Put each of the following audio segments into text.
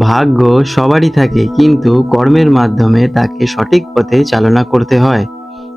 ভাগ্য সবারই থাকে, কিন্তু কর্মের মাধ্যমে তাকে সঠিক পথে চালনা করতে হয়।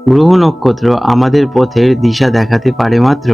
গ্রহ নক্ষত্র আমাদের পথের দিশা দেখাতে পারে মাত্র।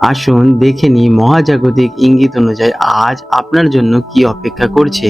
আসুন দেখে নিই মহাজাগতিক ইঙ্গিত অনুযায়ী আজ আপনার জন্য কি অপেক্ষা করছে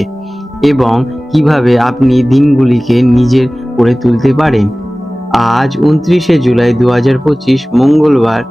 এবং কীভাবে আপনি দিনগুলিকে নিজের করে তুলতে পারেন। আজ উনত্রিশে জুলাই দু হাজার পঁচিশ মঙ্গলবার,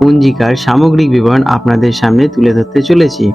পঞ্জিকার সামগ্রিক বিবরণ আপনাদের সামনে তুলে ধরতে চলেছি।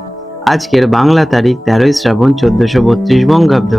আজকের বাংলা তারিখ তেরোই শ্রাবণ চোদ্দশো বত্রিশ বঙ্গাব্দ।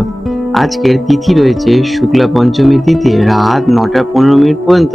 আজকের তিথি রয়েছে শুক্লা পঞ্চমী তিথি, রাত নটা পনেরো মিনিট পর্যন্ত।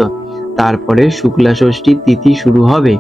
তারপরে শুক্লা ষষ্ঠীর তিথি শুরু হবে।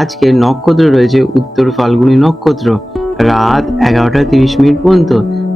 আজকের নক্ষত্র রয়েছে উত্তর ফাল্গুনী নক্ষত্র, রাত এগারোটা তিরিশ মিনিট পর্যন্ত।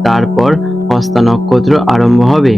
তারপর হস্তা নক্ষত্র আরম্ভ হবে।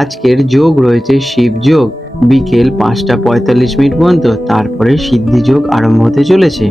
আজকের যোগ রয়েছে শিব যোগ, বিকেল পাঁচটা পঁয়তাল্লিশ মিনিট পর্যন্ত। তারপরে সিদ্ধি যোগ আরম্ভ হতে চলেছে।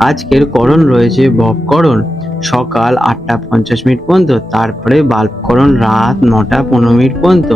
আজকের করণ রয়েছে ববকরণ সকাল আটটা পঞ্চাশ মিনিট পর্যন্ত, তারপরে বাল্বকরণ রাত নটা পনেরো মিনিট পর্যন্ত।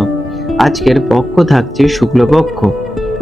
আজকের পক্ষ থাকছে শুক্লপক্ষ।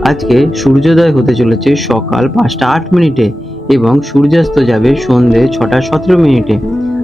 আজকে সূর্যোদয় হতে চলেছে সকাল পাঁচটা আট মিনিটে এবং সূর্যাস্ত যাবে সন্ধে ছটা সতেরো মিনিটে।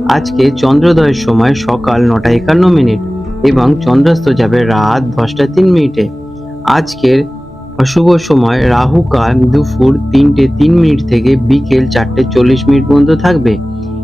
আজকে চন্দ্রোদয়ের সময় সকাল নটা একান্ন মিনিট এবং চন্দ্রাস্ত যাবে রাত দশটা তিন মিনিটে। আজকের অশুভ সময়, রাহু কাল দুপুর তিনটে তিন মিনিট থেকে বিকেল চারটে চল্লিশ মিনিট পর্যন্ত থাকবে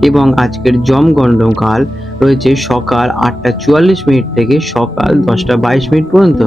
এবং আজকের জমগণ্ড কাল রয়েছে সকাল আটটা চুয়াল্লিশ মিনিট থেকে সকাল দশটা বাইশ মিনিট পর্যন্ত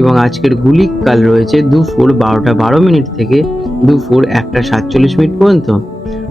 এবং আজকের গুলিক কাল রয়েছে দুপুর বারোটা বারো মিনিট থেকে দুপুর একটা সাতচল্লিশ মিনিট পর্যন্ত।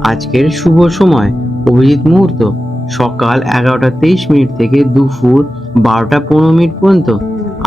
আজকের শুভ সময়, অভিজিৎ মুহূর্ত, সকাল এগারোটা তেইশ মিনিট থেকে দুপুর বারোটা পনেরো মিনিট পর্যন্ত।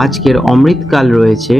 আজকের অমৃতকাল রয়েছে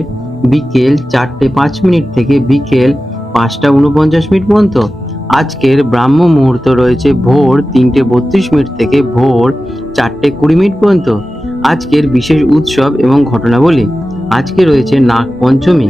বিকেল চারটে পাঁচ মিনিট থেকে বিকেল পাঁচটা উনপঞ্চাশ মিনিট পর্যন্ত। আজকের ব্রাহ্ম মুহূর্ত রয়েছে ভোর তিনটে বত্রিশ মিনিট থেকে ভোর চারটে কুড়ি মিনিট পর্যন্ত। আজকের বিশেষ উৎসব এবং ঘটনাবলী। আজকে রয়েছে নাগ পঞ্চমী।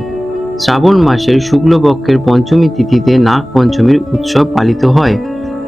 শ্রাবণ মাসের শুক্লপক্ষের পঞ্চমী তিথিতে নাগ পঞ্চমীর উৎসব পালিত হয়।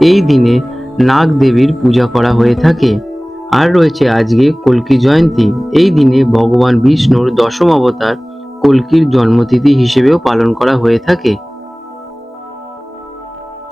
এই দিনে নাগ দেবীর পূজা করা হয়ে থাকে। আর রয়েছে আজকে কল্কি জয়ন্তী। এই দিনে ভগবান বিষ্ণুর দশম অবতার কল্কির জন্মতিথি হিসেবেও পালন করা হয়ে থাকে।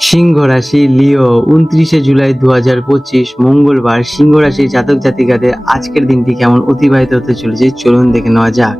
সিংহ রাশি লিও, উনত্রিশে জুলাই দু হাজার পঁচিশ, মঙ্গলবার সিংহ রাশির জাতক জাতিকাদের আজকের দিনটি কেমন অতিবাহিত হতে চলেছে, চলুন দেখে নেওয়া যাক।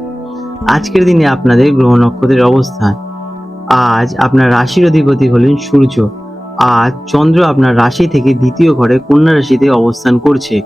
আজকের দিনে আপনাদের গ্রহ নক্ষত্রের অবস্থান। আজ আপনার রাশির অধিপতি হলেন সূর্য। আজ চন্দ্র আপনার রাশি থেকে দ্বিতীয় ঘরে কন্যা রাশিতে অবস্থান করছে।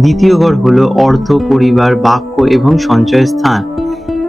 দ্বিতীয় ঘর হলো অর্থ, পরিবার, বাক্য এবং সঞ্চয়ের স্থান।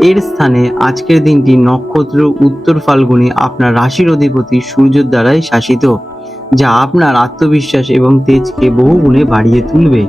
এর স্থানে আজকের দিনটি নক্ষত্র উত্তর ফাল্গুনি আপনার রাশির অধিপতি সূর্যের দ্বারাই শাসিত, যা আপনার আত্মবিশ্বাস এবং তেজকে বহু গুণে বাড়িয়ে তুলবে।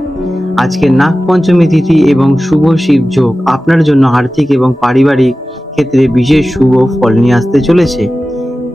আজকে নাগ পঞ্চমী তিথি এবং শুভ শিব যোগ আপনার জন্য আর্থিক এবং পারিবারিক ক্ষেত্রে বিশেষ শুভ ফল নিয়ে আসতে চলেছে।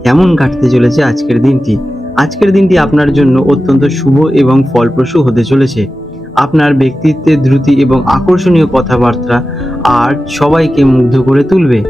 কেমন কাটতে চলেছে আজকের দিনটি? আজকের দিনটি আপনার জন্য অত্যন্ত শুভ এবং ফলপ্রসূ হতে চলেছে। আপনার ব্যক্তিত্বের দ্রুতি এবং আকর্ষণীয় কথাবার্তা আর সবাইকে মুগ্ধ করে তুলবে।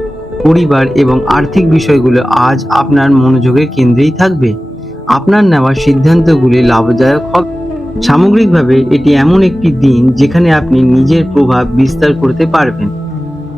পরিবার এবং আর্থিক বিষয়গুলো আজ আপনার মনোযোগের কেন্দ্রেই থাকবে। আপনার নেওয়া সিদ্ধান্তগুলি লাভদায়ক হবে। সামগ্রিকভাবে এটি এমন একটি দিন যেখানে আপনি নিজের প্রভাব বিস্তার করতে পারবেন।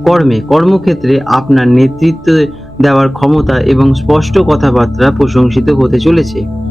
কর্মে, কর্মক্ষেত্রে আপনার নেতৃত্ব দেওয়ার ক্ষমতা এবং স্পষ্ট কথাবার্তা প্রশংসিত হতে চলেছে।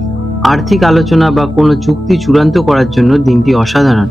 আর্থিক আলোচনা বা কোনো চুক্তি চূড়ান্ত করার জন্য দিনটি অসাধারণ।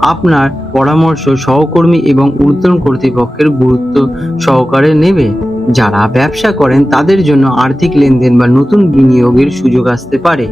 আপনার পরামর্শ সহকর্মী এবং ঊর্ধ্বতন কর্তৃপক্ষের গুরুত্ব সহকারে নেবে। যারা ব্যবসা করেন, তাদের জন্য আর্থিক লেনদেন বা নতুন বিনিয়োগের সুযোগ আসতে পারে।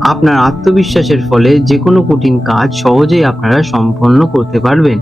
আপনার আত্মবিশ্বাসের ফলে যে কোনো কঠিন কাজ সহজেই আপনারা সম্পন্ন করতে পারবেন।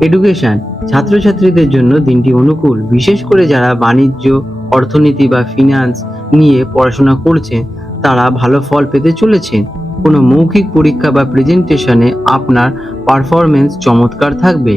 এডুকেশন, ছাত্রছাত্রীদের জন্য দিনটি অনুকূল। বিশেষ করে যারা বাণিজ্য, অর্থনীতি বা ফিনান্স নিয়ে পড়াশোনা করছেন তারা ভালো ফল পেতে চলেছেন কোনো মৌখিক পরীক্ষা বা প্রেজেন্টেশনে আপনার পারফরমেন্স চমৎকার থাকবে।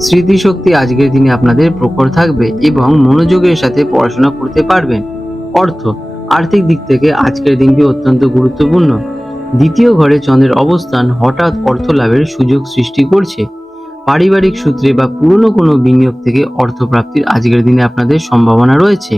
স্মৃতিশক্তি আজকের দিনে আপনাদের প্রখর থাকবে এবং মনোযোগের সাথে পড়াশোনা করতে পারবেন। অর্থ, আর্থিক দিক থেকে আজকের দিনটি অত্যন্ত গুরুত্বপূর্ণ। দ্বিতীয় ঘরে চন্দ্রের অবস্থান হঠাৎ অর্থ লাভের সুযোগ সৃষ্টি করছে। পারিবারিক সূত্রে বা পুরনো কোনো বিনিয়োগ থেকে অর্থ প্রাপ্তির আজকের দিনে আপনাদের সম্ভাবনা রয়েছে।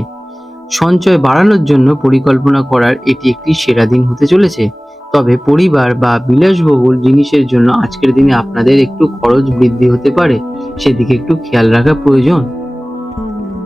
সঞ্চয় বাড়ানোর জন্য পরিকল্পনা করার এটি একটি সেরা দিন হতে চলেছে। তবে পরিবার বা বিলাসবহুল জিনিসের জন্য আজকের দিনে আপনাদের একটু খরচ বৃদ্ধি হতে পারে। সেদিকে একটু খেয়াল রাখা প্রয়োজন।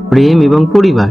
প্রেম এবং পরিবার।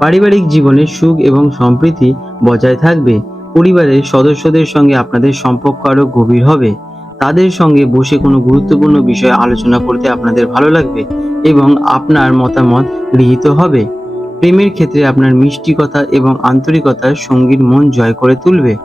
পারিবারিক জীবনে সুখ এবং সম্প্রীতি বজায় থাকবে। পরিবারের সদস্যদের সঙ্গে আপনাদের সম্পর্ক আরও গভীর হবে। তাদের সঙ্গে বসে কোনো গুরুত্বপূর্ণ বিষয়ে আলোচনা করতে আপনাদের ভালো লাগবে এবং আপনার মতামত গৃহীত হবে। প্রেমের ক্ষেত্রে আপনার মিষ্টি কথা এবং আন্তরিকতা সঙ্গীর মন জয় করে তুলবে।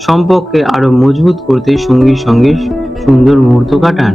সম্পর্কে আরও মজবুত করতে সঙ্গীর সঙ্গে সুন্দর মুহূর্ত কাটান।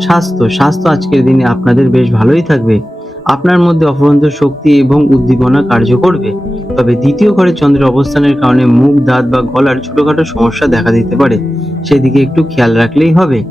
স্বাস্থ্য স্বাস্থ্য আজকের দিনে আপনাদের বেশ ভালোই থাকবে। আপনার মধ্যে অফুরন্ত শক্তি এবং উদ্দীপনা কার্য করবে। তবে দ্বিতীয় ঘরে চন্দ্রের অবস্থানের কারণে মুখ, দাঁত বা গলার ছোটখাটো সমস্যা দেখা দিতে পারে। সেদিকে একটু খেয়াল রাখলেই হবে।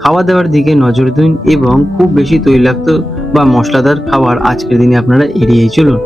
খাওয়া দাওয়ার দিকে নজর দিন এবং খুব বেশি তৈলাক্ত বা মশলাদার খাবার আজকের দিনে আপনারা এড়িয়েই চলুন।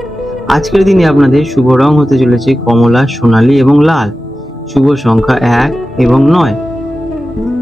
আজকের দিনে আপনাদের শুভ রং হতে চলেছে কমলা, সোনালী এবং লাল। শুভ সংখ্যা এক এবং নয়।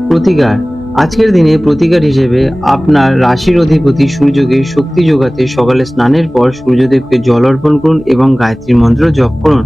প্রতিকার। আজকের দিনে প্রতিকার হিসেবে আপনার রাশির অধিপতি সূর্যকে শক্তি যোগাতে সকালে স্নানের পর সূর্যদেবকে জল অর্পণ করুন এবং গায়ত্রী মন্ত্র জপ করুন।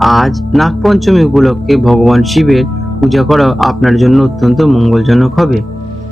আজ নাগপঞ্চমী উপলক্ষে ভগবান শিবের পূজা করা আপনার জন্য অত্যন্ত মঙ্গলজনক হবে।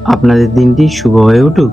আপনাদের দিনটি শুভ হয়ে উঠুক।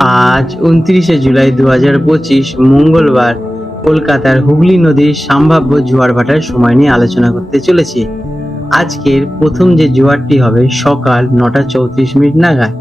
আজ উনত্রিশে জুলাই দু হাজার পঁচিশ মঙ্গলবার কলকাতার হুগলি নদীর সম্ভাব্য জোয়ার ভাটার সময় নিয়ে আলোচনা করতে চলেছি। আজকের প্রথম যে জোয়ারটি হবে সকাল নটা চৌত্রিশ মিনিট নাগাদ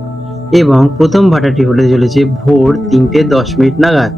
এবং প্রথম ভাটাটি হতে চলেছে ভোর তিনটে দশ মিনিট নাগাদ।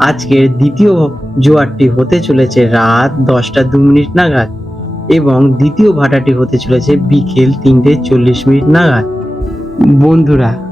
আজকের দ্বিতীয় জোয়ারটি হতে চলেছে রাত দশটা দু মিনিট নাগাদ এবং দ্বিতীয় ভাটাটি হতে চলেছে বিকেল তিনটে চল্লিশ মিনিট নাগাদ। বন্ধুরা